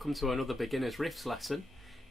welcome to another beginner's riffs lesson.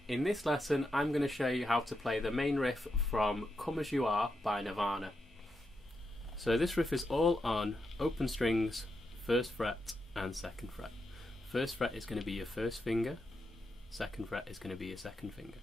In this lesson I'm going to show you how to play the main riff from Come As You Are by Nirvana. So this riff is all on open strings, first fret and second fret. First fret is going to be your first finger, second fret is going to be your second finger.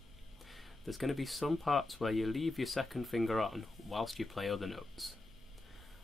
There's going to be some parts where you leave your second finger on whilst you play other notes.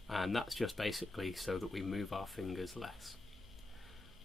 And that's just basically so that we move our fingers less.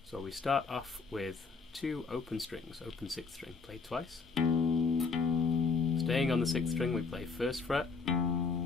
So we start off with two open strings, open sixth string, played twice. Staying on the sixth string, we play first fret, and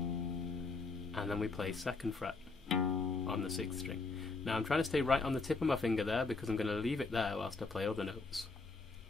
then we play second fret on the sixth string. Now I'm trying to stay right on the tip of my finger there because I'm going to leave it there whilst I play other notes.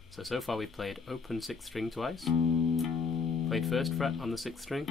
So, so far we've played open sixth string twice, played first fret on the sixth string,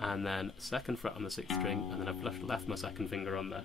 and then second fret on the sixth string, and then I've left, left my second finger on there.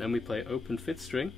Then we play open fifth string,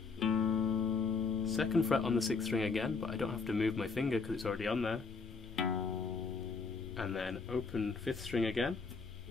second fret on the sixth string again, but I don't have to move my finger because it's already on there. And then open fifth string again,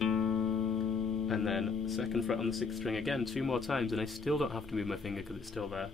and then second fret on the sixth string again two more times, and I still don't have to move my finger because it's still there.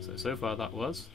So, so far that was.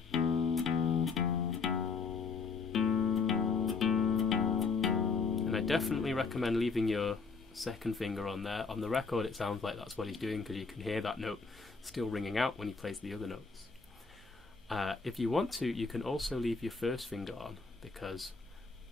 And I definitely recommend leaving your second finger on there. On the record, it sounds like that's what he's doing because you can hear that note still ringing out when he plays the other notes. Uh, if you want to, you can also leave your first finger on because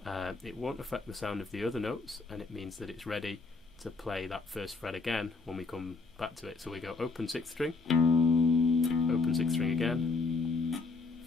uh, it won't affect the sound of the other notes and it means that it's ready to play that first fret again when we come back to it. So we go open sixth string, open sixth string again,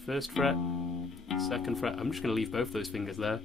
first fret, second fret. I'm just going to leave both those fingers there.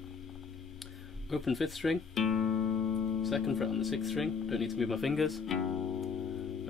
Open fifth string, second fret on the sixth string, don't need to move my fingers.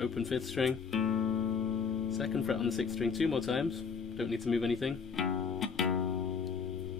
Open fifth string, second fret on the sixth string two more times, don't need to move anything.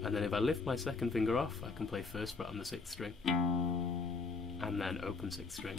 And then if I lift my second finger off, I can play first fret on the sixth string. And then open sixth string.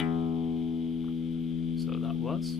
So that was.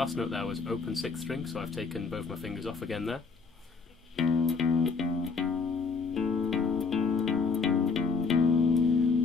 Last note there was open sixth string, so I've taken both my fingers off again there.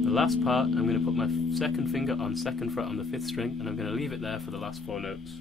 The last part, I'm going to put my second finger on second fret on the fifth string, and I'm going to leave it there for the last four notes.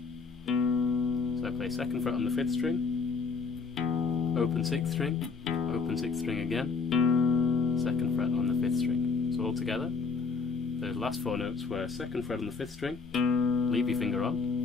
So I play second fret on the fifth string, open sixth string, open sixth string again, second fret on the fifth string. So all together, those last four notes were second fret on the fifth string, leave your finger on,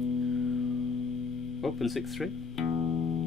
open sixth string,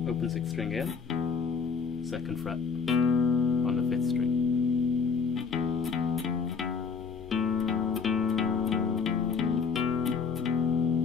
open sixth string again, second fret on the fifth string.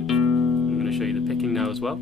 I'm going to show you the picking now as well.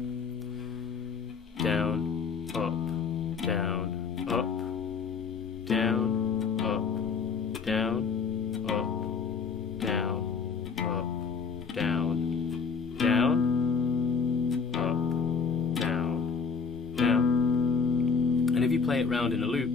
It round in a loop,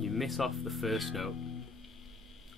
you miss off the first note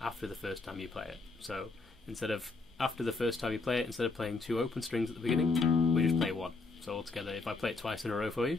after the first time you play it. So instead of after the first time you play it, instead of playing two open strings at the beginning, we just play one. So altogether, if I play it twice in a row for you.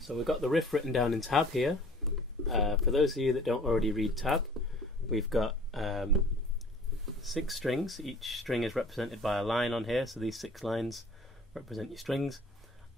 So we've got the riff written down in tab here. Uh, for those of you that don't already read tab, we've got um, six strings. Each string is represented by a line on here, so these six lines represent your strings.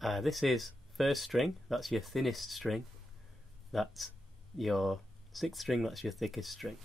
Uh, this is first string, that's your thinnest string. That's your sixth string, that's your thickest string.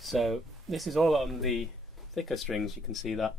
So this is all on the thicker strings, you can see that.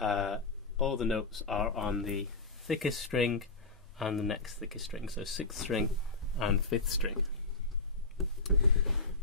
Uh, all the notes are on the thickest string and the next thickest string, so sixth string and fifth string.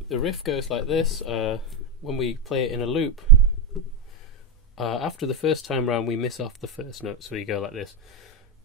The riff goes like this. Uh, when we play it in a loop, uh, after the first time round, we miss off the first note, so we go like this.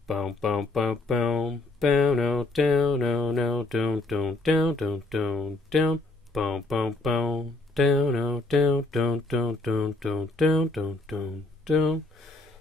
Boom, boom, boom, boom, boom, no, down, no, no, down, down, down, down, down, down, boom, boom, boom, down, no, down, down, down, down, down, down, down, down, down.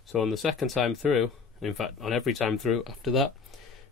So on the second time through, in fact, on every time through after that,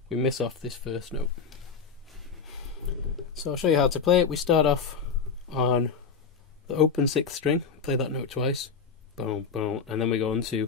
we miss off this first note. So I'll show you how to play it. We start off on the open sixth string, play that note twice, boom, boom, and then we go on to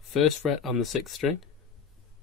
first fret on the sixth string,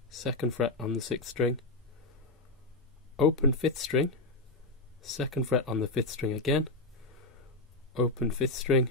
second fret on the sixth string, open fifth string, second fret on the fifth string again, open fifth string,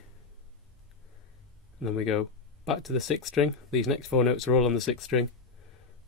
and then we go back to the sixth string. These next four notes are all on the sixth string,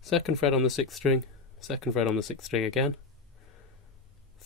second fret on the sixth string, second fret on the sixth string again,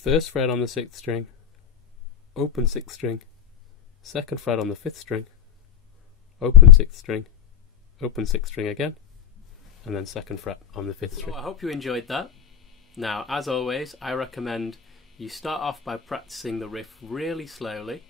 first fret on the sixth string, open sixth string, second fret on the fifth string, open sixth string, open sixth string again, and then second fret on the fifth string. So I hope you enjoyed that. Now, as always, I recommend you start off by practicing the riff really slowly,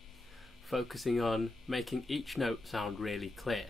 focusing on making each note sound really clear.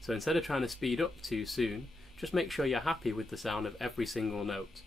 So instead of trying to speed up too soon, just make sure you're happy with the sound of every single note.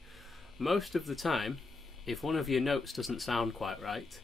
Most of the time, if one of your notes doesn't sound quite right,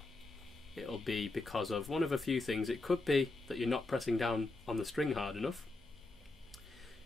it'll be because of one of a few things. It could be that you're not pressing down on the string hard enough.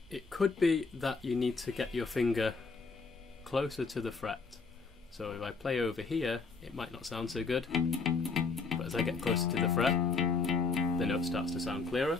It could be that you need to get your finger closer to the fret. So if I play over here, it might not sound so good, but as I get closer to the fret, the note starts to sound clearer.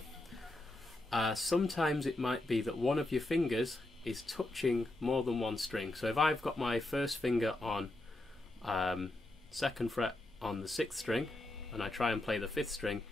Uh, sometimes it might be that one of your fingers is touching more than one string. So if I've got my first finger on um, second fret on the sixth string and I try and play the fifth string,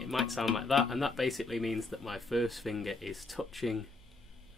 it might sound like that, and that basically means that my first finger is touching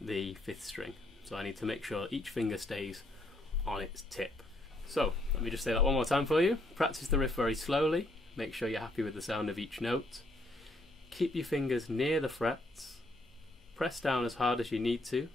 the fifth string. So I need to make sure each finger stays on its tip. So let me just say that one more time for you. Practice the riff very slowly, make sure you're happy with the sound of each note. Keep your fingers near the frets, press down as hard as you need to,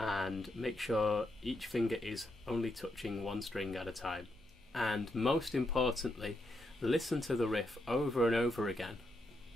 and make sure each finger is only touching one string at a time and most importantly, listen to the riff over and over again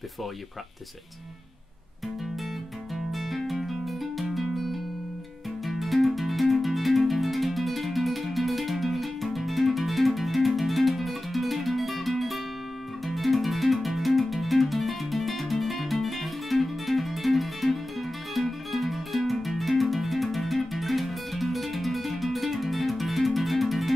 before you practice it.